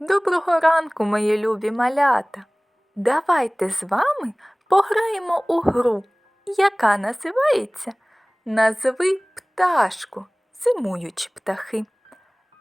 Доброго ранку, мої любі малята. Давайте з вами пограємо у гру, яка називається Назви пташку, зимуючі птахи.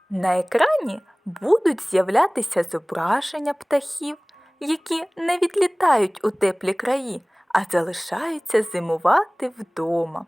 На екрані будуть з'являтися зображення птахів, які не відлітають у теплі краї, а залишаються зимувати вдома.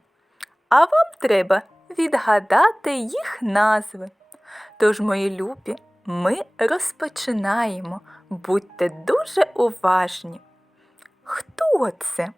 А вам треба відгадати їх назви. Тож, мої любі, ми розпочинаємо. Будьте дуже уважні. Хто це?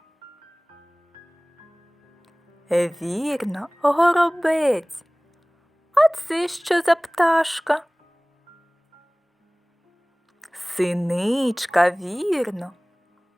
Вірно, горобець. А це що за пташка? Синичка, вірно.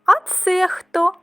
А це хто?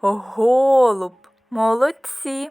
Голуб, молодці.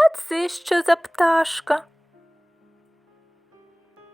А це що за пташка?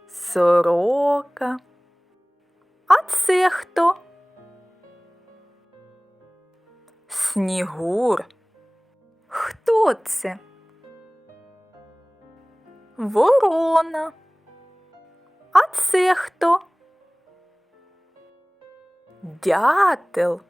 Сорока. А це хто? Снігур. Хто це? Ворона. А це хто? Дятел.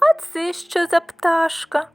А це що за пташка?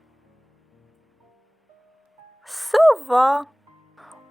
Сова.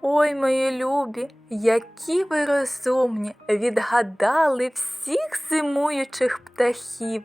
Ой, мої любі, які ви розумні, відгадали всіх зимуючих птахів.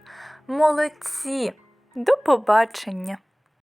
Молодці. До побачення.